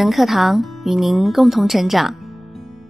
人课堂与您共同成长，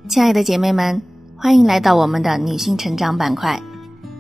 亲爱的姐妹们，欢迎来到我们的女性成长板块。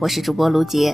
我是主播卢杰。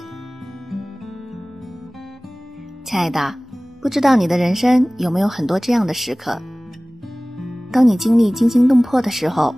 亲爱的，不知道你的人生有没有很多这样的时刻？当你经历惊心动魄的时候，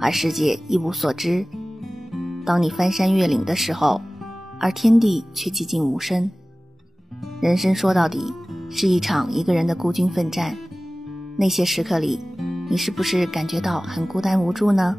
而世界一无所知；当你翻山越岭的时候，而天地却寂静无声。人生说到底是一场一个人的孤军奋战。那些时刻里，你是不是感觉到很孤单无助呢？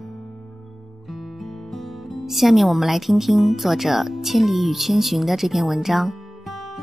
下面我们来听听作者千里与千寻的这篇文章：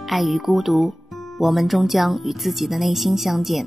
爱与孤独，我们终将与自己的内心相见。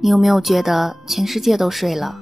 你有没有觉得全世界都睡了，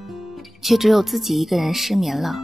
却只有自己一个人失眠了？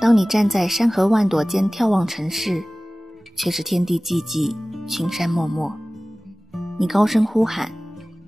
当你站在山河万朵间眺望尘世，却是天地寂寂，群山漠漠。你高声呼喊，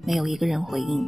没有一个人回应，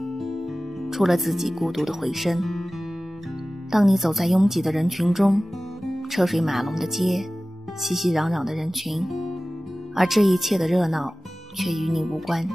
除了自己孤独的回声。当你走在拥挤的人群中，车水马龙的街，熙熙攘攘的人群，而这一切的热闹却与你无关。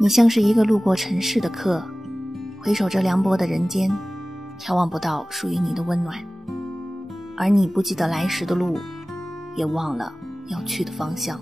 你像是一个路过尘世的客，回首这凉薄的人间，眺望不到属于你的温暖，而你不记得来时的路，也忘了要去的方向。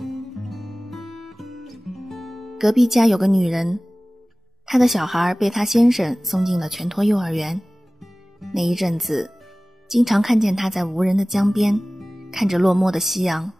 隔壁家有个女人，她的小孩被她先生送进了全托幼儿园。那一阵子，经常看见她在无人的江边，看着落寞的夕阳，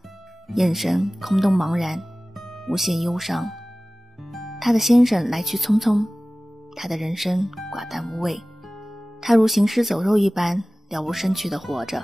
眼神空洞茫然，无限忧伤。她的先生来去匆匆，她的人生寡淡无味，她如行尸走肉一般了无生趣的活着。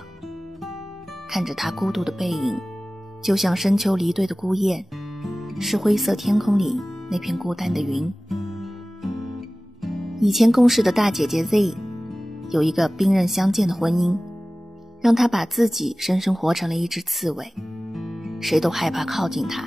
看着她孤独的背影，就像深秋离队的孤雁，是灰色天空里。那片孤单的云。以前共事的大姐姐 Z，有一个兵刃相见的婚姻，让她把自己生生活成了一只刺猬，谁都害怕靠近她。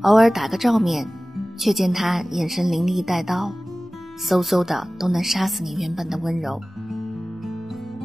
偶尔打个照面，却见她眼神凌厉带刀，嗖嗖的都能杀死你原本的温柔。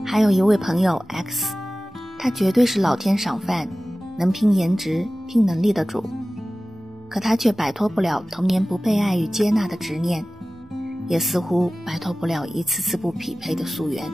还有一位朋友 X，他绝对是老天赏饭，能拼颜值、拼能力的主。可他却摆脱不了童年不被爱与接纳的执念，也似乎摆脱不了一次次不匹配的夙愿。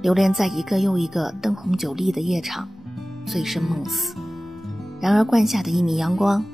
流连在一个又一个灯红酒绿的夜场，醉生梦死。然而灌下的一米阳光，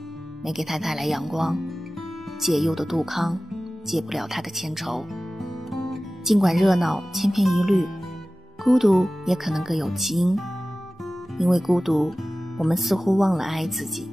没给他带来阳光。解忧的杜康，解不了他的千愁。尽管热闹千篇一律，孤独也可能各有其因。因为孤独，我们似乎忘了爱自己。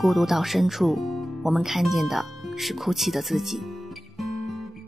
孤独到深处，我们看见的是哭泣的自己。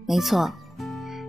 没错，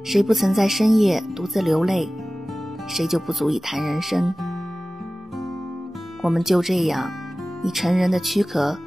谁不曾在深夜独自流泪？谁就不足以谈人生？我们就这样以成人的躯壳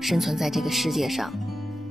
生存在这个世界上，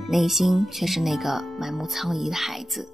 内心却是那个满目苍夷的孩子。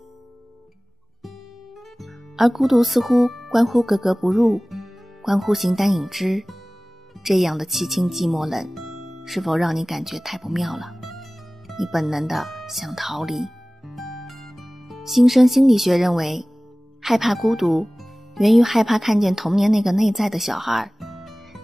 而孤独似乎关乎格格不入，关乎形单影只，这样的凄清寂寞冷。是否让你感觉太不妙了？你本能的想逃离。新生心理学认为，害怕孤独，源于害怕看见童年那个内在的小孩，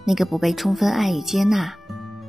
那个不被充分爱与接纳、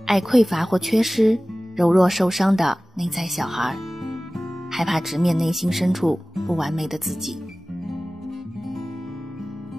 爱匮乏或缺失、柔弱受伤的内在小孩，害怕直面内心深处不完美的自己。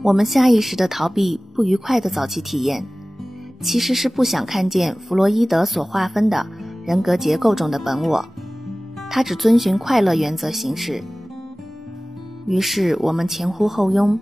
我们下意识的逃避不愉快的早期体验。其实是不想看见弗洛伊德所划分的人格结构中的本我，他只遵循快乐原则行事。于是我们前呼后拥，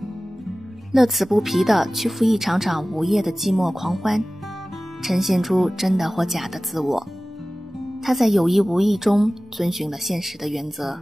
乐此不疲地去赴一场场午夜的寂寞狂欢，呈现出真的或假的自我。他在有意无意中遵循了现实的原则。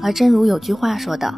而正如有句话说的：“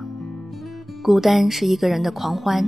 孤单是一个人的狂欢。”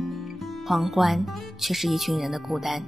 狂欢却是一群人的孤单，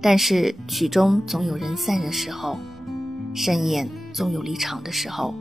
但是曲终总有人散的时候，盛宴总有离场的时候，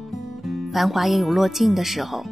繁华也有落尽的时候。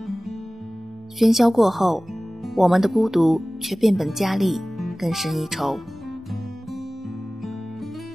喧嚣过后，我们的孤独却变本加厉，更深一筹。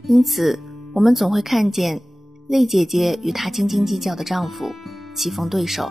因此，我们总会看见丽姐姐与她斤斤计较的丈夫棋逢对手，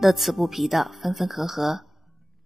乐此不疲的分分合合。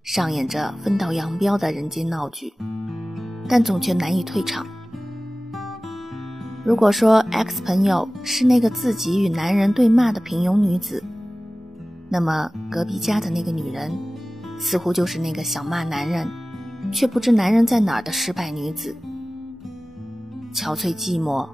上演着分道扬镳的人间闹剧，但总却难以退场。如果说 X 朋友是那个自己与男人对骂的平庸女子，那么隔壁家的那个女人，似乎就是那个想骂男人，却不知男人在哪儿的失败女子。憔悴寂寞，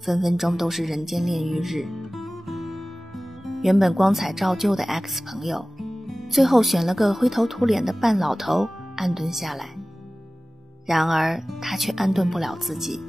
分分钟都是人间炼狱日。原本光彩照旧的 X 朋友，最后选了个灰头土脸的半老头安顿下来。然而他却安顿不了自己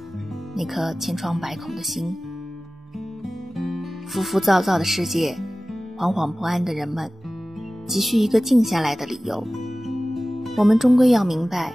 那颗千疮百孔的心。浮浮躁躁的世界，惶惶不安的人们，急需一个静下来的理由。我们终归要明白，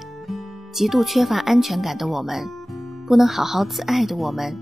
极度缺乏安全感的我们。不能好好自爱的我们，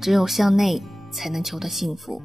只有向内才能求得幸福。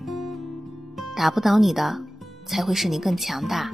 打不倒你的，才会使你更强大。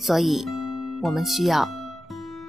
所以，我们需要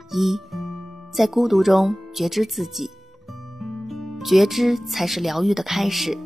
一，在孤独中觉知自己。觉知才是疗愈的开始。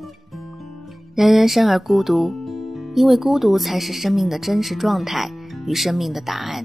人人生而孤独，因为孤独才是生命的真实状态与生命的答案。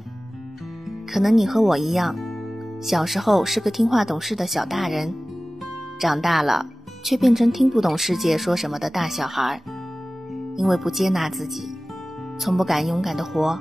可能你和我一样，小时候是个听话懂事的小大人。长大了，却变成听不懂世界说什么的大小孩，因为不接纳自己，从不敢勇敢的活，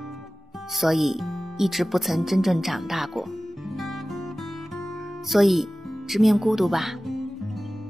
所以一直不曾真正长大过。所以，直面孤独吧。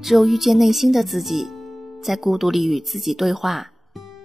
只有遇见内心的自己，在孤独里与自己对话，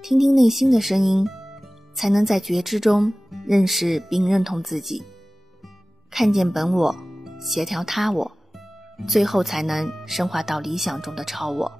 听听内心的声音，才能在觉知中认识并认同自己，看见本我，协调他我。最后才能升华到理想中的超我。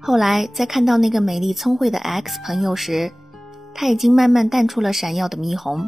后来在看到那个美丽聪慧的 X 朋友时，他已经慢慢淡出了闪耀的霓虹，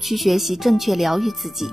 去学习正确疗愈自己。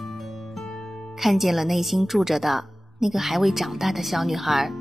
看见了内心住着的那个还未长大的小女孩，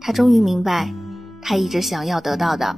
他终于明白，他一直想要得到的，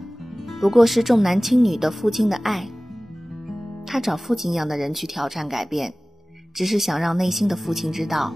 不过是重男轻女的父亲的爱。他找父亲一样的人去挑战改变。只是想让内心的父亲知道，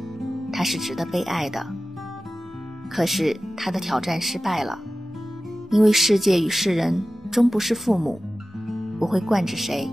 他是值得被爱的。可是他的挑战失败了，因为世界与世人终不是父母，不会惯着谁。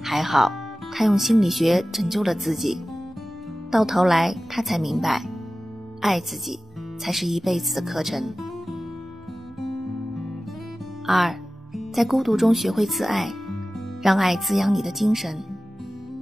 还好，他用心理学拯救了自己。到头来，他才明白，爱自己才是一辈子的课程。二，在孤独中学会自爱，让爱滋养你的精神。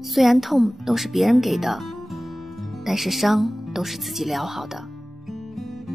虽然痛都是别人给的，但是伤都是自己疗好的。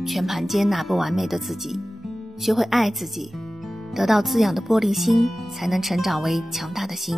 全盘接纳不完美的自己，学会爱自己，得到滋养的玻璃心，才能成长为强大的心。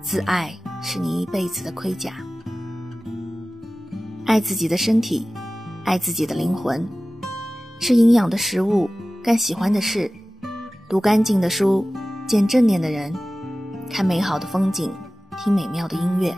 自爱是你一辈子的盔甲。爱自己的身体，爱自己的灵魂，吃营养的食物，干喜欢的事，读干净的书，见正念的人，看美好的风景。听美妙的音乐。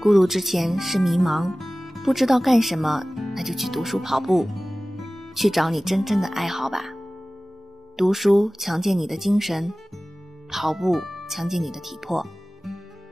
孤独之前是迷茫，不知道干什么，那就去读书、跑步，去找你真正的爱好吧。读书强健你的精神，跑步强健你的体魄，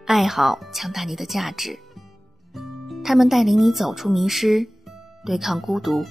爱好强大你的价值。他们带领你走出迷失，对抗孤独，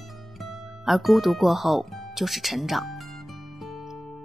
而孤独过后就是成长。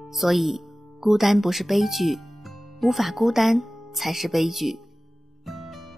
所以，孤单不是悲剧，无法孤单。才是悲剧。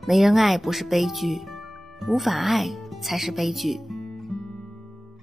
没人爱不是悲剧，无法爱才是悲剧。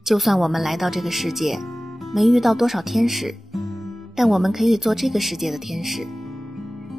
就算我们来到这个世界，没遇到多少天使，但我们可以做这个世界的天使。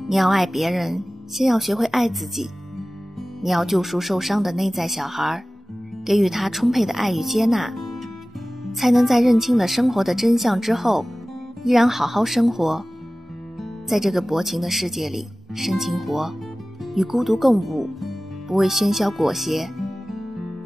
你要爱别人，先要学会爱自己。你要救赎受伤的内在小孩，给予他充沛的爱与接纳，才能在认清了生活的真相之后，依然好好生活在这个薄情的世界里。深情活，与孤独共舞，不为喧嚣裹挟。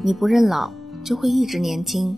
你不认老，就会一直年轻；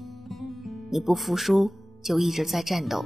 你不服输，就一直在战斗；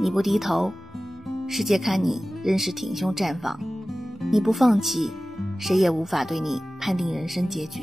你不低头，世界看你仍是挺胸绽放；你不放弃，谁也无法对你判定人生结局。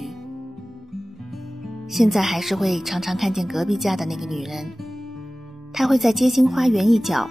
现在还是会常常看见隔壁家的那个女人，她会在街心花园一角，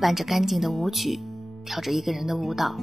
伴着干净的舞曲。跳着一个人的舞蹈，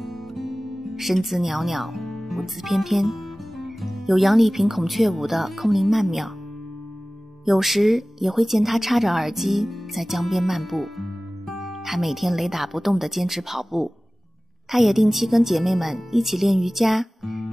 身姿袅袅，舞姿翩翩，有杨丽萍孔雀舞的空灵曼妙。有时也会见他插着耳机在江边漫步。他每天雷打不动地坚持跑步，他也定期跟姐妹们一起练瑜伽，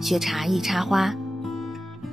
学茶艺插花。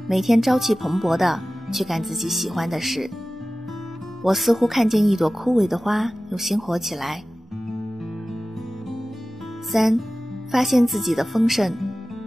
每天朝气蓬勃的去干自己喜欢的事。我似乎看见一朵枯萎的花又鲜活起来。三，发现自己的丰盛，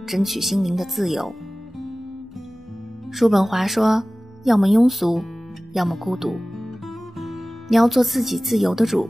争取心灵的自由。叔本华说：“要么庸俗，要么孤独。你要做自己自由的主。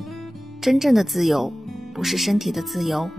真正的自由，不是身体的自由，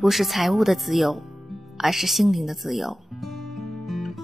不是财务的自由，而是心灵的自由。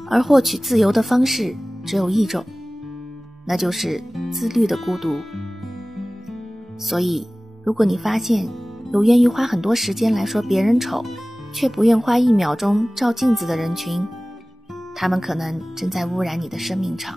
而获取自由的方式只有一种。”那就是自律的孤独。所以，如果你发现有愿意花很多时间来说别人丑，却不愿花一秒钟照镜子的人群，他们可能正在污染你的生命场。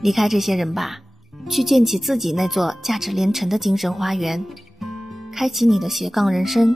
离开这些人吧，去建起自己那座价值连城的精神花园，开启你的斜杠人生，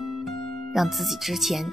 让自己值钱。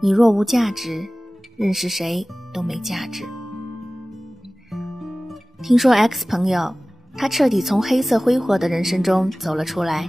你若无价值，认识谁都没价值。听说 X 朋友，他彻底从黑色挥霍的人生中走了出来，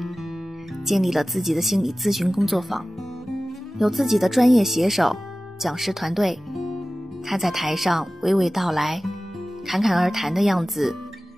建立了自己的心理咨询工作坊，有自己的专业写手、讲师团队。他在台上娓娓道来，侃侃而谈的样子，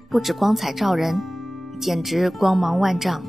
不止光彩照人，简直光芒万丈。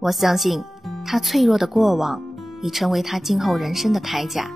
我相信，他脆弱的过往已成为他今后人生的铠甲。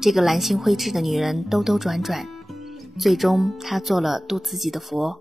这个蓝心灰质的女人兜兜转转。最终，她做了度自己的佛，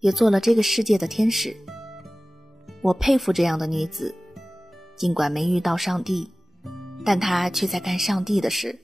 也做了这个世界的天使。我佩服这样的女子，尽管没遇到上帝，但她却在干上帝的事。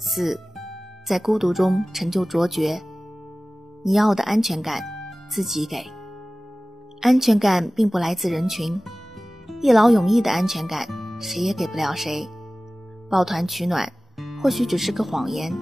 四，在孤独中成就卓绝。你要的安全感，自己给。安全感并不来自人群，一劳永逸的安全感，谁也给不了谁。抱团取暖。或许只是个谎言。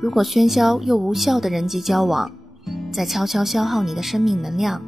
如果喧嚣又无效的人际交往在悄悄消耗你的生命能量，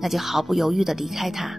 那就毫不犹豫地离开它。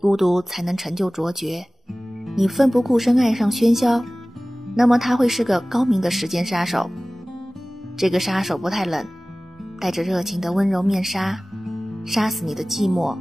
孤独才能成就卓绝。你奋不顾身爱上喧嚣，那么他会是个高明的时间杀手。这个杀手不太冷，带着热情的温柔面纱，杀死你的寂寞，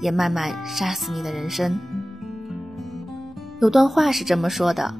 也慢慢杀死你的人生。有段话是这么说的。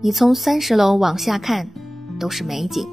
你从三十楼往下看，都是美景；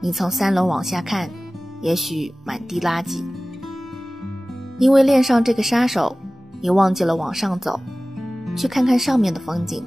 你从三楼往下看，也许满地垃圾。因为恋上这个杀手，你忘记了往上走，去看看上面的风景，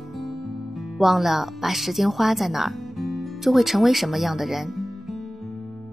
忘了把时间花在哪儿，就会成为什么样的人。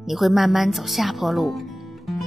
你会慢慢走下坡路，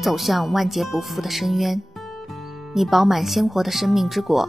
走向万劫不复的深渊。你饱满鲜活的生命之果，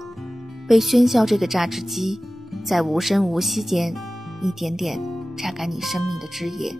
被喧嚣这个榨汁机。在无声无息间，一点点榨干你生命的汁液。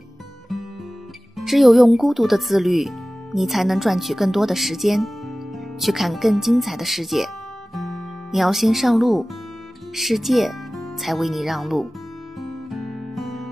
只有用孤独的自律，你才能赚取更多的时间，去看更精彩的世界。你要先上路，世界才为你让路。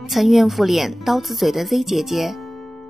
曾怨妇脸、刀子嘴的 Z 姐姐，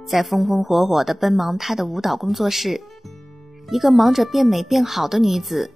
在风风火火地奔忙她的舞蹈工作室。一个忙着变美变好的女子，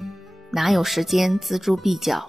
哪有时间锱铢必较？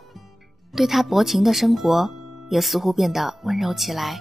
对她薄情的生活，也似乎变得温柔起来。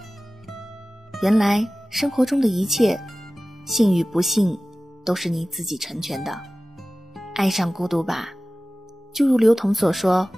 原来生活中的一切，幸与不幸，都是你自己成全的。爱上孤独吧，就如刘同所说，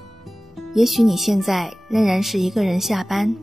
也许你现在仍然是一个人下班，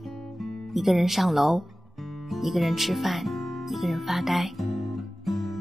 一个人上楼，一个人吃饭，一个人发呆。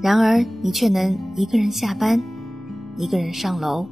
然而你却能一个人下班，一个人上楼，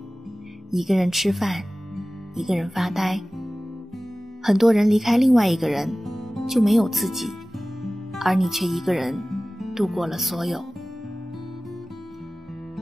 一个人吃饭。一个人发呆，很多人离开另外一个人，就没有自己，而你却一个人度过了所有。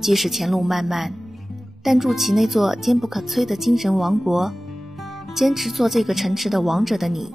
即使前路漫漫，但筑起那座坚不可摧的精神王国，坚持做这个城池的王者的你，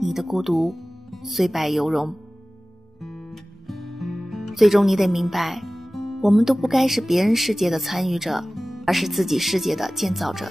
你的孤独虽败犹荣。最终，你得明白，我们都不该是别人世界的参与者，而是自己世界的建造者。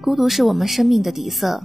孤独是我们生命的底色，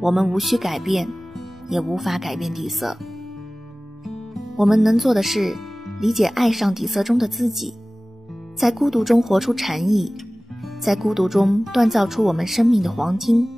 我们无需改变，也无法改变底色。我们能做的是理解、爱上底色中的自己，在孤独中活出禅意，在孤独中锻造出我们生命的黄金，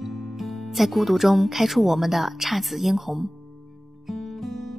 在孤独中开出我们的姹紫嫣红。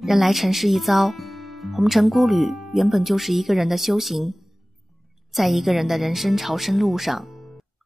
人来尘世一遭，红尘孤旅原本就是一个人的修行，在一个人的人生朝圣路上。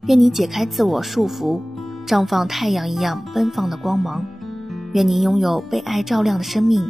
愿你解开自我束缚，绽放太阳一样奔放的光芒。愿你拥有被爱照亮的生命，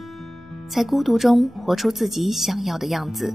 在孤独中活出自己想要的样子。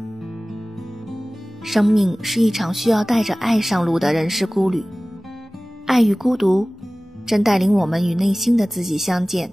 生命是一场需要带着爱上路的人世孤旅，爱与孤独正带领我们与内心的自己相见。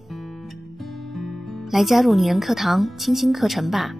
来加入女人课堂清新课程吧，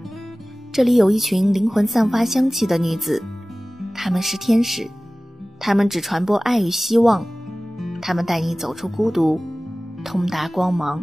这里有一群灵魂散发香气的女子，她们是天使，她们只传播爱与希望，她们带你走出孤独，通达光芒。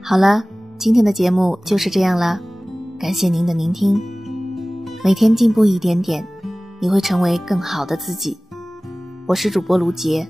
好了，今天的节目就是这样了。感谢您的聆听，每天进步一点点，你会成为更好的自己。我是主播卢杰，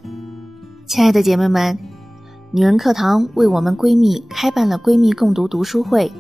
亲爱的姐妹们，女人课堂为我们闺蜜开办了闺蜜共读读书会。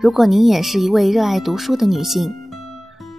如果您也是一位热爱读书的女性，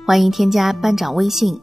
欢迎添加班长微信：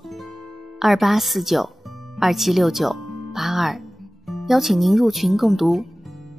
二八四九二七六九八二，邀请您入群共读，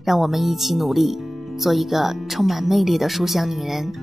让我们一起努力，做一个充满魅力的书香女人。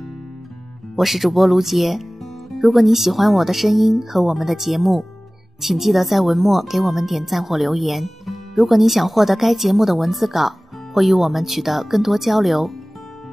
我是主播卢杰，如果你喜欢我的声音和我们的节目，请记得在文末给我们点赞或留言。如果你想获得该节目的文字稿或与我们取得更多交流，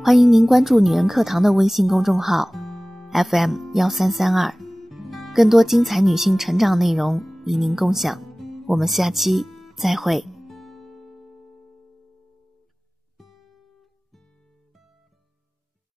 欢迎您关注“女人课堂”的微信公众号 FM 幺三三二，更多精彩女性成长内容与您共享。我们下期再会。